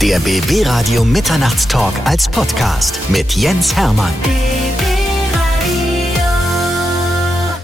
Der BB Radio Mitternachtstalk als Podcast mit Jens Hermann.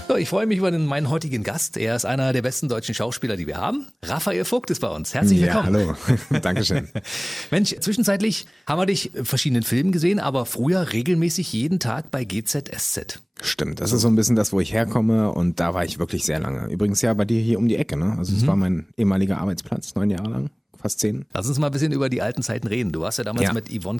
So, ich freue mich über den, meinen heutigen Gast. Er ist einer der besten deutschen Schauspieler, die wir haben. Raphael Vogt ist bei uns. Herzlich willkommen. Ja, hallo. Dankeschön. Mensch, zwischenzeitlich haben wir dich in verschiedenen Filmen gesehen, aber früher regelmäßig jeden Tag bei GZSZ. Stimmt, das ist so ein bisschen das, wo ich herkomme und da war ich wirklich sehr lange. Übrigens ja bei dir hier um die Ecke, ne? Also es Mhm. war mein ehemaliger Arbeitsplatz, neun Jahre lang, fast zehn. Lass uns mal ein bisschen über die alten Zeiten reden. Du warst ja damals Ja. mit Yvonne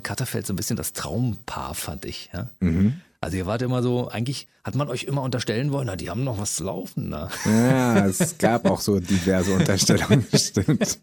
Katterfeld so ein bisschen das Traumpaar, fand ich. Ja? Mhm. Also ihr wart immer so, eigentlich hat man euch immer unterstellen wollen, na, die haben noch was zu laufen. Na. Ja, es gab auch so diverse Unterstellungen, stimmt.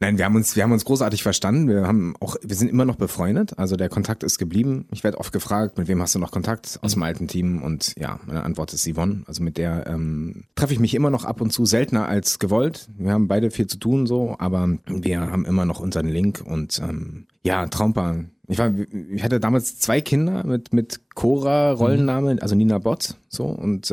Nein, wir haben uns, wir haben uns großartig verstanden. Wir haben auch, wir sind immer noch befreundet. Also der Kontakt ist geblieben. Ich werde oft gefragt, mit wem hast du noch Kontakt aus dem alten Team? Und ja, meine Antwort ist Yvonne. Also mit der ähm, treffe ich mich immer noch ab und zu seltener als gewollt. Wir haben beide viel zu tun so, aber wir haben immer noch unseren Link und ähm, ja, Traumpaar. Ich war, ich hatte damals zwei Kinder mit, mit Cora Rollenname, also Nina Bott, so. Und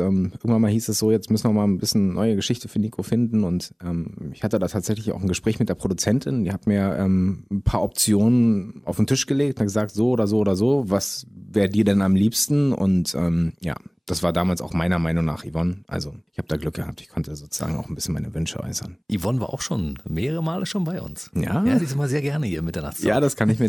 ähm, irgendwann mal hieß es so, jetzt müssen wir mal ein bisschen neue Geschichte für Nico finden. Und ähm, ich hatte da tatsächlich auch ein Gespräch mit der Produzentin. Die hat mir ähm, ein paar Optionen auf den Tisch gelegt und gesagt, so oder so oder so, was wäre dir denn am liebsten? Und ähm, ja, das war damals auch meiner Meinung nach Yvonne. Also ich habe da Glück gehabt. Ich konnte sozusagen auch ein bisschen meine Wünsche äußern. Yvonne war auch schon mehrere Male schon bei uns. Ja? Ja, die ist immer sehr gerne hier Mitternachtstalk. Ja, das kann ich mir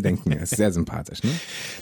denken. Ist sehr sympathisch. Ne?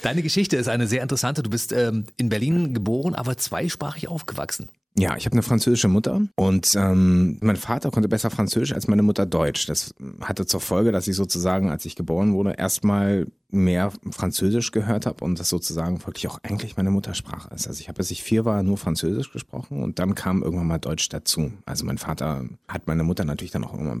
Deine Geschichte ist eine sehr interessante. Du bist ähm, in Berlin geboren, aber zweisprachig aufgewachsen. Ja, ich habe eine französische Mutter und ähm, mein Vater konnte besser Französisch als meine Mutter Deutsch. Das hatte zur Folge, dass ich sozusagen, als ich geboren wurde, erstmal mehr Französisch gehört habe und das sozusagen wirklich auch eigentlich meine Muttersprache ist. Also ich habe, bis ich vier war, nur Französisch gesprochen und dann kam irgendwann mal Deutsch dazu. Also mein Vater hat meine Mutter natürlich dann auch immer ein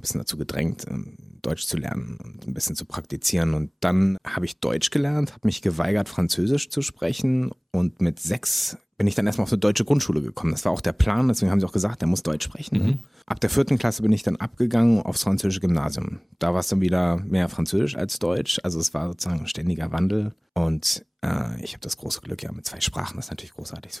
bisschen dazu gedrängt, ähm, Deutsch zu lernen und ein bisschen zu praktizieren. Und dann habe ich Deutsch gelernt, habe mich geweigert, Französisch zu sprechen und mit sechs bin ich dann erstmal auf eine deutsche Grundschule gekommen. Das war auch der Plan, deswegen haben sie auch gesagt, der muss Deutsch sprechen. Ne? Ab der vierten Klasse bin ich dann abgegangen aufs französische Gymnasium. Da war es dann wieder mehr Französisch als Deutsch. Also es war sozusagen ein ständiger Wandel. Und äh, ich habe das große Glück, ja, mit zwei Sprachen, das ist natürlich großartig. Es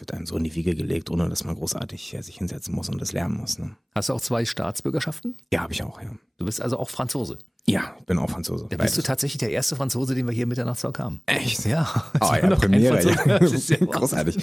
wird einem so in die Wiege gelegt, ohne dass man großartig ja, sich hinsetzen muss und das lernen muss. Ne? Hast du auch zwei Staatsbürgerschaften? Ja, habe ich auch, ja. Du bist also auch Franzose. Ja, ich bin auch Franzose. Da bist du tatsächlich der erste Franzose, den wir hier Mitternachtstalk haben. Echt? Ja. Oh ja, Premiere. Ja. Das ist ja Wahnsinn. Großartig.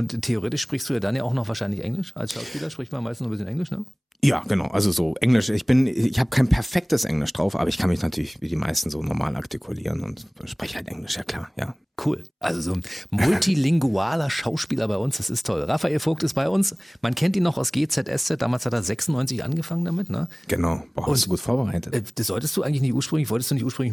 Und theoretisch sprichst du ja dann ja auch noch wahrscheinlich Englisch. Als Schauspieler spricht man meistens noch ein bisschen Englisch, ne? Ja, genau. Also so Englisch. Ich bin, ich habe kein perfektes Englisch drauf, aber ich kann mich natürlich wie die meisten so normal artikulieren und spreche halt Englisch, ja klar, ja. Cool. Also so ein multilingualer Schauspieler bei uns, das ist toll. Raphael Vogt ist bei uns. Man kennt ihn noch aus GZSZ. Damals hat er 96 angefangen damit, ne? Genau. Boah, bist du gut vorbereitet. Äh, Das solltest du eigentlich nicht ursprünglich, wolltest du nicht ursprünglich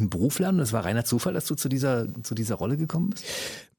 einen Beruf lernen? Das war reiner Zufall, dass du zu dieser, zu dieser Rolle gekommen bist?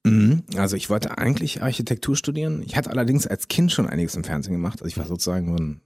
Mhm. Also ich wollte eigentlich Architektur studieren. Ich hatte allerdings als Kind schon einiges im Fernsehen gemacht. Also ich war sozusagen so ein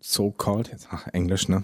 so-called, jetzt ach, Englisch, ne?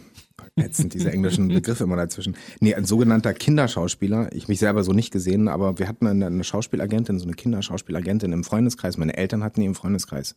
Jetzt sind diese englischen Begriffe immer dazwischen. Nee, ein sogenannter Kinderschauspieler. Ich mich selber so nicht gesehen, aber wir hatten eine, eine Schauspielagentin, so eine Kinderschauspielagentin im Freundeskreis. Meine Eltern hatten die im Freundeskreis.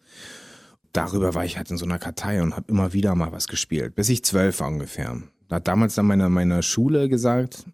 Darüber war ich halt in so einer Kartei und habe immer wieder mal was gespielt, bis ich zwölf war ungefähr. Da hat damals dann meine, meine Schule gesagt,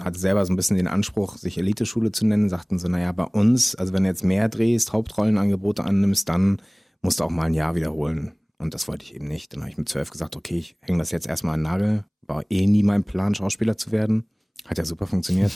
hatte selber so ein bisschen den Anspruch, sich Eliteschule zu nennen, sagten so, naja, bei uns, also wenn du jetzt mehr drehst, Hauptrollenangebote annimmst, dann musst du auch mal ein Jahr wiederholen. Und das wollte ich eben nicht. Dann habe ich mit zwölf gesagt, okay, ich hänge das jetzt erstmal an den Nagel. War eh nie mein Plan, Schauspieler zu werden. Hat ja super funktioniert.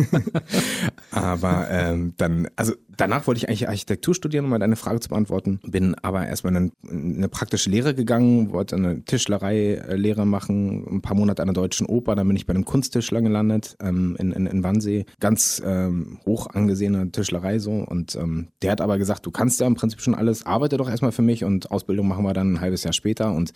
aber ähm, dann, also danach wollte ich eigentlich Architektur studieren, um mal deine Frage zu beantworten. Bin aber erstmal in eine, praktische Lehre gegangen, wollte eine Tischlerei-Lehre machen, ein paar Monate an der Deutschen Oper, dann bin ich bei einem Kunsttischler gelandet ähm, in, in, in Wannsee. Ganz ähm, hoch angesehene Tischlerei so. Und ähm, der hat aber gesagt, du kannst ja im Prinzip schon alles, arbeite doch erstmal für mich und Ausbildung machen wir dann ein halbes Jahr später. Und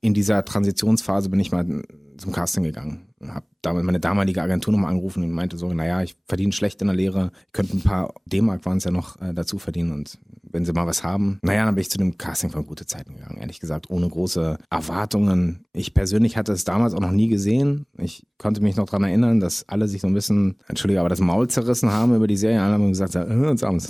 in dieser Transitionsphase bin ich mal zum Casting gegangen. Habe meine damalige Agentur nochmal angerufen und meinte so, naja, ich verdiene schlecht in der Lehre, könnte ein paar D-Mark waren es ja noch äh, dazu verdienen und wenn sie mal was haben. Naja, dann bin ich zu dem Casting von Gute Zeiten gegangen, ehrlich gesagt, ohne große Erwartungen. Ich persönlich hatte es damals auch noch nie gesehen. Ich konnte mich noch daran erinnern, dass alle sich so ein bisschen, entschuldige, aber das Maul zerrissen haben über die Serie. Alle haben gesagt, äh, und haben es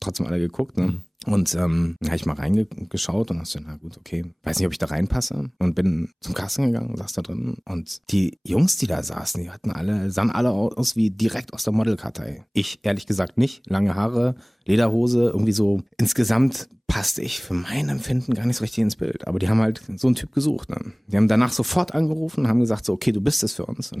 trotzdem alle geguckt. Ne? Und ähm, habe ich mal reingeschaut und dachte, na gut, okay, weiß nicht, ob ich da reinpasse. Und bin zum Casting gegangen, saß da drin. Und die Jungs, die da saßen, die hatten alle, sahen alle aus wie direkt aus der Modelkartei. Ich ehrlich gesagt nicht. Lange Haare, Lederhose, irgendwie so insgesamt passte ich für mein Empfinden gar nicht so richtig ins Bild. Aber die haben halt so einen Typ gesucht. Ne? Die haben danach sofort angerufen und haben gesagt so, okay, du bist es für uns. Und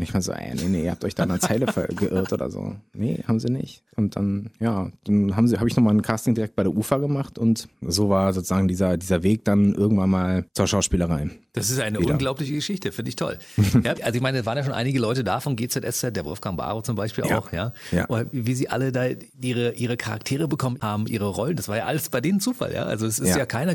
ich war so, ey, nee, nee, ihr habt euch da eine Zeile geirrt oder so. Nee, haben sie nicht. Und dann, ja, dann haben sie, habe ich nochmal ein Casting direkt bei der UFA gemacht und so war sozusagen dieser, dieser Weg dann irgendwann mal zur Schauspielerei. Das ist eine Wieder. unglaubliche Geschichte, finde ich toll. ja, also ich meine, es waren ja schon einige Leute da von GZSZ, der Wolfgang Barrow zum Beispiel ja. auch, ja. ja. wie sie alle da ihre, ihre Charaktere bekommen haben, ihre Rollen, das war ja alles bei denen Zufall, ja. Also es ist ja, ja keiner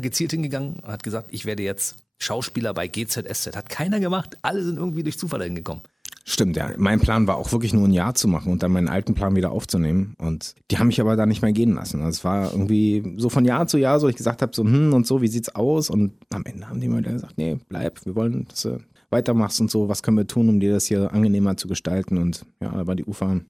gezielt hingegangen und hat gesagt, ich werde jetzt Schauspieler bei GZSZ. Hat keiner gemacht, alle sind irgendwie durch Zufall hingekommen. Stimmt, ja. Mein Plan war auch wirklich nur ein Jahr zu machen und dann meinen alten Plan wieder aufzunehmen. Und die haben mich aber da nicht mehr gehen lassen. Also es war irgendwie so von Jahr zu Jahr, so ich gesagt habe, so, hm und so, wie sieht's aus? Und am Ende haben die mir gesagt, nee, bleib, wir wollen, dass du weitermachst und so, was können wir tun, um dir das hier angenehmer zu gestalten? Und ja, da war die Ufer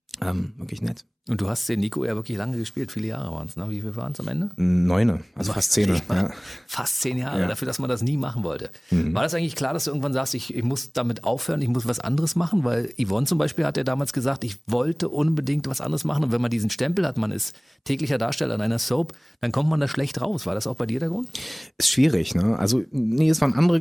ähm, wirklich nett. Und du hast den Nico ja wirklich lange gespielt, viele Jahre waren es, ne? Wie viel waren es am Ende? Neune, also fast zehn. Ja. Fast zehn Jahre ja. dafür, dass man das nie machen wollte. Mhm. War das eigentlich klar, dass du irgendwann sagst, ich, ich muss damit aufhören, ich muss was anderes machen? Weil Yvonne zum Beispiel hat ja damals gesagt, ich wollte unbedingt was anderes machen. Und wenn man diesen Stempel hat, man ist täglicher Darsteller in einer Soap, dann kommt man da schlecht raus. War das auch bei dir der Grund? Ist schwierig, ne? Also, nee, es waren andere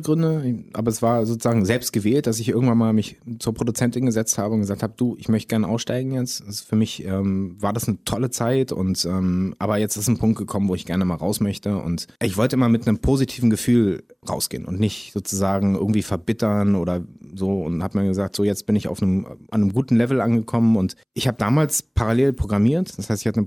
Gründe, aber es war sozusagen selbst gewählt, dass ich irgendwann mal mich zur Produzentin gesetzt habe und gesagt habe, du, ich möchte gerne aussteigen jetzt. Also für mich ähm, war das eine tolle Zeit und ähm, aber jetzt ist ein Punkt gekommen, wo ich gerne mal raus möchte und ich wollte immer mit einem positiven Gefühl rausgehen und nicht sozusagen irgendwie verbittern oder so und habe mir gesagt, so jetzt bin ich auf einem an einem guten Level angekommen und ich habe damals parallel programmiert, das heißt, ich hatte eine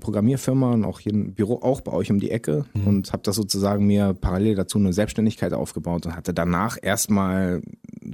Programmierfirma und auch hier ein Büro auch bei euch um die Ecke mhm. und habe das sozusagen mir parallel dazu eine Selbstständigkeit aufgebaut und hatte danach erstmal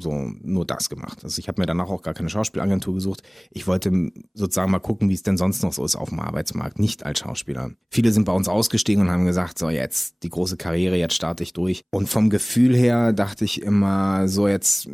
so nur das gemacht. Also ich habe mir danach auch gar keine Schauspielagentur gesucht. Ich wollte sozusagen mal gucken, wie es denn sonst noch so ist auf dem Arbeitsmarkt, nicht als Schauspieler. Viele sind bei uns ausgestiegen und haben gesagt, so jetzt die große Karriere, jetzt starte ich durch. Und vom Gefühl her dachte ich immer, so jetzt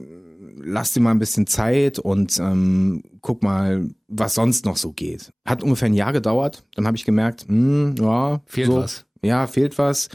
lass dir mal ein bisschen Zeit und ähm, guck mal, was sonst noch so geht. Hat ungefähr ein Jahr gedauert. Dann habe ich gemerkt, hm, ja, fehlt so, was. Ja, fehlt was.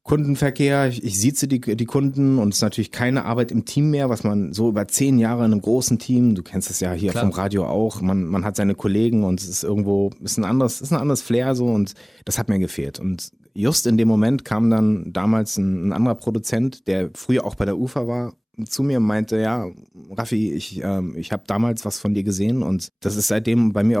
Kundenverkehr, ich, ich sieze die, die Kunden und es ist natürlich keine Arbeit im Team mehr, was man so über zehn Jahre in einem großen Team, du kennst es ja hier Klar. vom Radio auch, man, man hat seine Kollegen und es ist irgendwo, ist ein anderes, ist ein anderes Flair so und das hat mir gefehlt. Und just in dem Moment kam dann damals ein, ein anderer Produzent, der früher auch bei der UFA war zu mir und meinte, ja, Raffi, ich, ähm, ich habe damals was von dir gesehen und das ist seitdem bei mir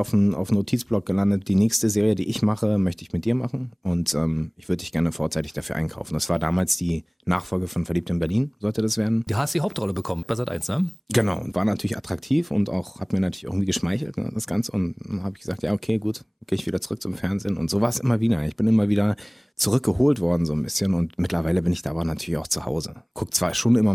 auf dem auf Notizblock gelandet. Die nächste Serie, die ich mache, möchte ich mit dir machen und ähm, ich würde dich gerne vorzeitig dafür einkaufen. Das war damals die Nachfolge von Verliebt in Berlin, sollte das werden. Du hast die Hauptrolle bekommen bei Sat 1, ne? Genau, und war natürlich attraktiv und auch, hat mir natürlich irgendwie geschmeichelt, ne, das Ganze. Und dann habe ich gesagt, ja, okay, gut, gehe ich wieder zurück zum Fernsehen. Und so war es immer wieder. Ich bin immer wieder zurückgeholt worden, so ein bisschen. Und mittlerweile bin ich da aber natürlich auch zu Hause. Guck zwar schon immer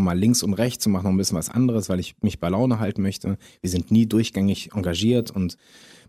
mal links und rechts und mache noch ein bisschen was anderes, weil ich mich bei Laune halten möchte. Wir sind nie durchgängig engagiert und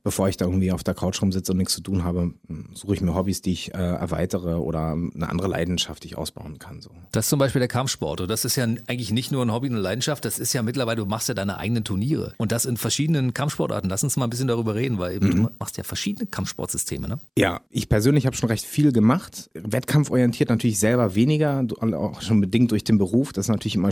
bevor ich da irgendwie auf der Couch rumsitze und nichts zu tun habe, suche ich mir Hobbys, die ich äh, erweitere oder eine andere Leidenschaft, die ich ausbauen kann. So. Das ist zum Beispiel der Kampfsport. Und das ist ja eigentlich nicht nur ein Hobby und eine Leidenschaft, das ist ja mittlerweile, du machst ja deine eigenen Turniere. Und das in verschiedenen Kampfsportarten. Lass uns mal ein bisschen darüber reden, weil eben mhm. du machst ja verschiedene Kampfsportsysteme, ne? Ja, ich persönlich habe schon recht viel gemacht. Wettkampforientiert natürlich selber weniger, auch schon bedingt durch den Beruf. Das ist natürlich immer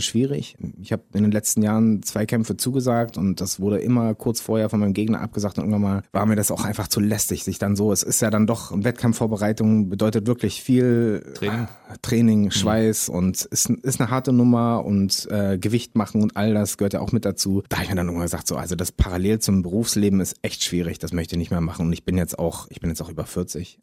schwierig. Ich habe in den letzten Jahren zwei Kämpfe zugesagt und das wurde immer kurz vorher von meinem Gegner abgesagt und irgendwann mal war mir das auch einfach zu lästig, sich dann so, es ist ja dann doch, Wettkampfvorbereitung bedeutet wirklich viel Training, äh, Training Schweiß mhm. und ist, ist eine harte Nummer und äh, Gewicht machen und all das gehört ja auch mit dazu. Da habe ich mir dann irgendwann gesagt, so, also das parallel zum Berufsleben ist echt schwierig, das möchte ich nicht mehr machen und ich bin jetzt auch, ich bin jetzt auch über 40,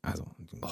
also oh.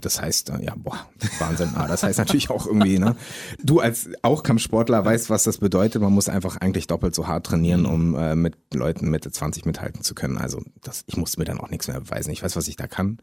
das heißt, äh, ja, boah, Wahnsinn, ah, das heißt natürlich auch irgendwie, ne, du als auch Kampfsportler weißt, was das bedeutet, man muss einfach eigentlich doppelt so hart trainieren, mhm. um äh, mit Leuten Mitte 20 mithalten zu können, also das, ich musste mir dann auch nichts mehr beweisen. Ich weiß, was ich da kann.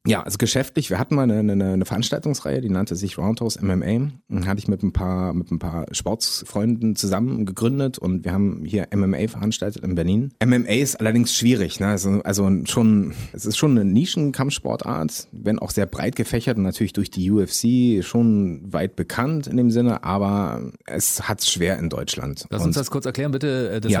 Ja, also geschäftlich, wir hatten mal eine, eine, eine Veranstaltungsreihe, die nannte sich Roundhouse MMA. Und hatte ich mit ein paar, mit ein paar Sportsfreunden zusammen gegründet und wir haben hier MMA veranstaltet in Berlin. MMA ist allerdings schwierig, ne? Also, also schon, es ist schon eine Nischenkampfsportart, wenn auch sehr breit gefächert und natürlich durch die UFC schon weit bekannt in dem Sinne, aber es hat es schwer in Deutschland. Lass uns das kurz erklären, bitte. Das ja,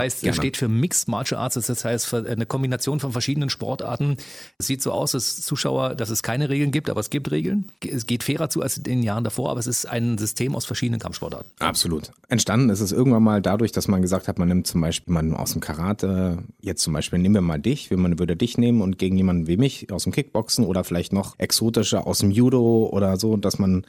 heißt, es steht für Mixed Martial Arts, das heißt eine Kombination von verschiedenen Sportarten. Es sieht so aus, dass Zuschauer dass es keine Regeln gibt, aber es gibt Regeln. Es geht fairer zu als in den Jahren davor, aber es ist ein System aus verschiedenen Kampfsportarten. Absolut. Entstanden ist es irgendwann mal dadurch, dass man gesagt hat, man nimmt zum Beispiel jemanden aus dem Karate, jetzt zum Beispiel nehmen wir mal dich, wenn man würde dich nehmen und gegen jemanden wie mich aus dem Kickboxen oder vielleicht noch exotischer aus dem Judo oder so, dass man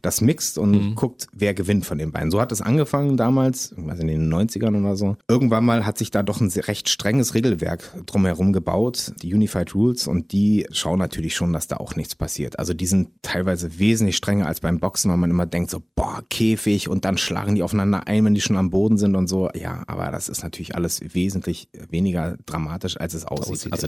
das mixt und mhm. guckt, wer gewinnt von den beiden. So hat es angefangen damals, weiß in den 90ern oder so. Irgendwann mal hat sich da doch ein recht strenges Regelwerk drumherum gebaut, die Unified Rules und die schauen natürlich schon, dass da auch nichts passiert. Also die sind teilweise wesentlich strenger als beim Boxen, weil man immer denkt so, boah, Käfig und dann schlagen die aufeinander ein, wenn die schon am Boden sind und so. Ja, aber das ist natürlich alles wesentlich weniger dramatisch, als es aussieht. aussieht also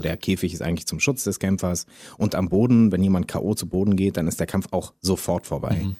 der Käfig ist eigentlich zum Schutz des Kämpfers und am Boden, wenn jemand K.O. zu Boden geht, dann ist der Kampf auch sofort vorbei. Mhm.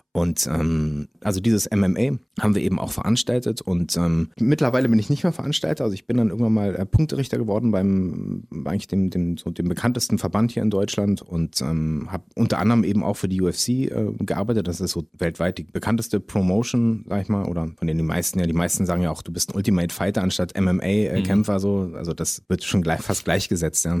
Und ähm, also dieses MMA haben wir eben auch veranstaltet und ähm, mittlerweile bin ich nicht mehr Veranstalter. Also ich bin dann irgendwann mal äh, Punkterichter geworden beim eigentlich dem, dem, so dem bekanntesten Verband hier in Deutschland und ähm, habe unter anderem eben auch für die UFC äh, gearbeitet. Das ist so weltweit die bekannteste Promotion, sag ich mal, oder von denen die meisten ja, die meisten sagen ja auch, du bist ein Ultimate Fighter anstatt MMA-Kämpfer. Äh, mhm. So, also das wird schon gleich, fast gleichgesetzt. Ja.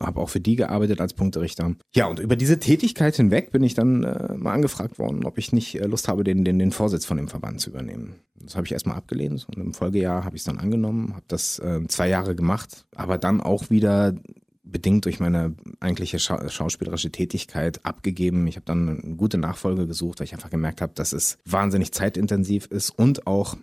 Habe auch für die gearbeitet als Punkterichter. Ja, und über diese Tätigkeit hinweg bin ich dann äh, mal angefragt worden, ob ich nicht äh, Lust habe, den, den, den Vorsitz von dem Verband zu übernehmen. Das habe ich erstmal abgelehnt und im Folgejahr habe ich es dann angenommen, habe das äh, zwei Jahre gemacht, aber dann auch wieder bedingt durch meine eigentliche Scha schauspielerische Tätigkeit abgegeben. Ich habe dann eine gute Nachfolge gesucht, weil ich einfach gemerkt habe, dass es wahnsinnig zeitintensiv ist und auch,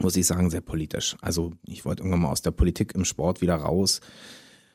muss ich sagen, sehr politisch. Also ich wollte irgendwann mal aus der Politik im Sport wieder raus.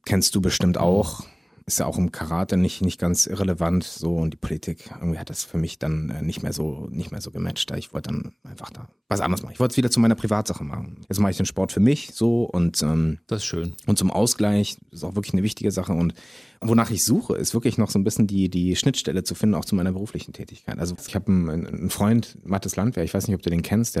Kennst du bestimmt auch ist ja auch im Karate nicht, nicht ganz irrelevant so und die Politik irgendwie hat das für mich dann äh, nicht mehr so nicht mehr so gematcht. Ich wollte dann einfach da was anderes machen. Ich wollte es wieder zu meiner Privatsache machen. Jetzt mache ich den Sport für mich so und ähm, das ist schön. Und zum Ausgleich ist auch wirklich eine wichtige Sache und wonach ich suche, ist wirklich noch so ein bisschen die, die Schnittstelle zu finden, auch zu meiner beruflichen Tätigkeit. Also ich habe einen, einen, Freund, Mattes Landwehr, ich weiß nicht, ob du den kennst, der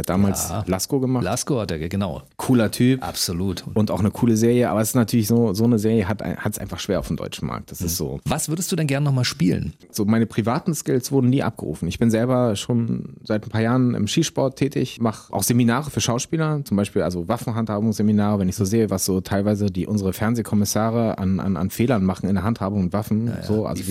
hat damals ja. Lasko gemacht. Lasko hat er, genau. Cooler Typ. Absolut. Und auch eine coole Serie, aber es ist natürlich so, so eine Serie hat es einfach schwer auf dem deutschen Markt. Das mhm. ist so. Was würdest du denn gerne nochmal spielen? So meine privaten Skills wurden nie abgerufen. Ich bin selber schon seit ein paar Jahren im Skisport tätig, mache auch Seminare für Schauspieler, zum Beispiel also Waffenhandhabungsseminare, wenn ich so sehe, was so teilweise die unsere Fernsehkommissare an, an, an Fehlern machen in der Handhabung und Waffen ja, ja. so, also die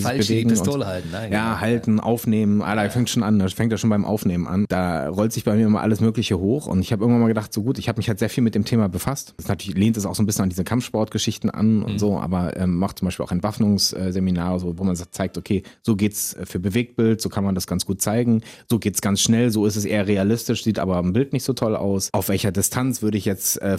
falsch bewegen die Pistole und, halten. Nein, ja, genau. halten, aufnehmen, Alter, ja. fängt schon an, das fängt ja schon beim Aufnehmen an. Da rollt sich bei mir immer alles Mögliche hoch und ich habe irgendwann mal gedacht, so gut, ich habe mich halt sehr viel mit dem Thema befasst. Das natürlich lehnt es auch so ein bisschen an diese Kampfsportgeschichten an und mhm. so, aber ähm, macht zum Beispiel auch Entwaffnungsseminar, so, wo man zeigt, okay, so geht's für Bewegtbild, so kann man das ganz gut zeigen, so geht's ganz schnell, so ist es eher realistisch, sieht aber im Bild nicht so toll aus. Auf welcher Distanz würde ich jetzt äh,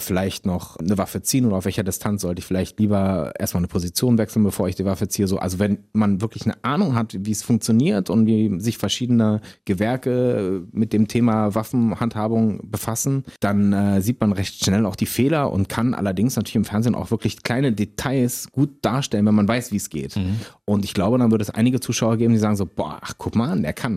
vielleicht noch eine Waffe ziehen oder auf welcher Distanz sollte ich vielleicht lieber erstmal eine Position wechseln, bevor ich die Waffe ziehe, so, also wenn man wirklich eine Ahnung hat, wie es funktioniert und wie sich verschiedene Gewerke mit dem Thema Waffenhandhabung befassen, dann äh, sieht man recht schnell auch die Fehler und kann allerdings natürlich im Fernsehen auch wirklich kleine Details gut darstellen, wenn man weiß, wie es geht. Mhm. Und ich glaube, dann wird es einige Zuschauer geben, die sagen so, boah, ach, guck mal an, der kann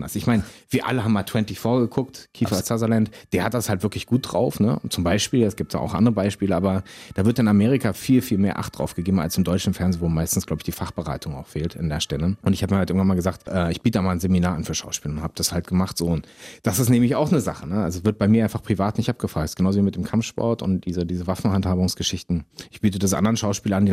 das. Ich meine, wir alle haben mal 24 geguckt, Kiefer Absolut. Sutherland, der hat das halt wirklich gut drauf. Ne? Zum Beispiel, es gibt auch andere Beispiele, aber da wird in Amerika viel, viel mehr Acht drauf gegeben als im deutschen Fernsehen, wo meistens, glaube ich, die Fachberatung auch fehlt in der Stelle. Und ich habe mir halt irgendwann mal gesagt, äh, ich biete da mal ein Seminar an für Schauspieler und habe das halt gemacht so. Und das ist nämlich auch eine Sache. Ne? Also wird bei mir einfach privat nicht abgefragt. Genauso wie mit dem Kampfsport und diese, diese Waffenhandhabungsgeschichten. Ich biete das anderen Schauspielern an, die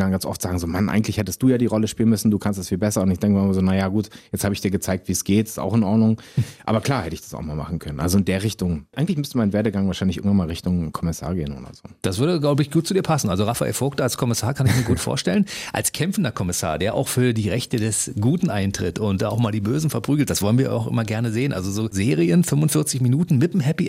dann ganz oft sagen so, Mann, eigentlich hättest du ja die Rolle spielen müssen, du kannst das viel besser. Und ich denke mir so, naja gut, jetzt habe ich dir gezeigt, wie es geht, ist auch in Ordnung. Aber klar hätte ich das auch mal machen können. Also in der Richtung. Eigentlich müsste mein Werdegang wahrscheinlich irgendwann mal Richtung Kommissar gehen oder so. Das würde, glaube ich, gut zu dir passen. Also Raphael Vogt als Kommissar kann ich mir gut vorstellen. Als kämpfender Kommissar, der auch für die Rechte des Guten eintritt und auch mal die Bösen verprügelt, das wollen wir auch immer gerne sehen. Also so Serien, 45 Minuten mit einem Happy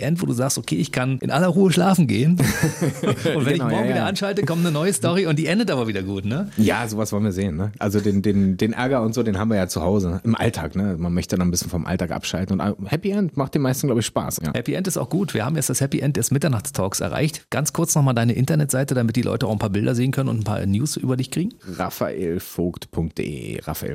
End, wo du sagst, okay, ich kann in aller Ruhe schlafen gehen. und wenn genau, ich morgen ja, ja. wieder anschalte, kommt eine neue Story und die endet aber wieder gut, ne? Ja, sowas wollen wir sehen, ne? Also den, den, den Ärger und so, den haben wir ja zu Hause, im Alltag, ne? Man möchte dann ein bisschen vom Alltag abschalten und Happy End macht den meisten, glaube ich, Spaß. Ja. Happy End ist auch gut. Wir haben jetzt das Happy End des Mitternachtstalks erreicht. Ganz kurz nochmal deine Internetseite, damit die Leute auch ein paar Bilder sehen können und ein paar News über dich kriegen. raphaelvogt.de Raphael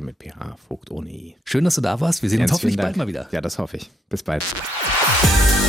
mit PH, Vogt ohne I. Schön, dass du da warst. Wir sehen uns hoffentlich bald mal wieder. Ja, das hoffe ich. Bis bald.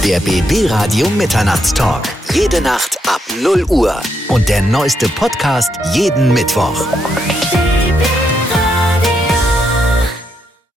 Der BB Radio Mitternachtstalk. Jede Nacht ab 0 Uhr. Und der neueste Podcast jeden Mittwoch.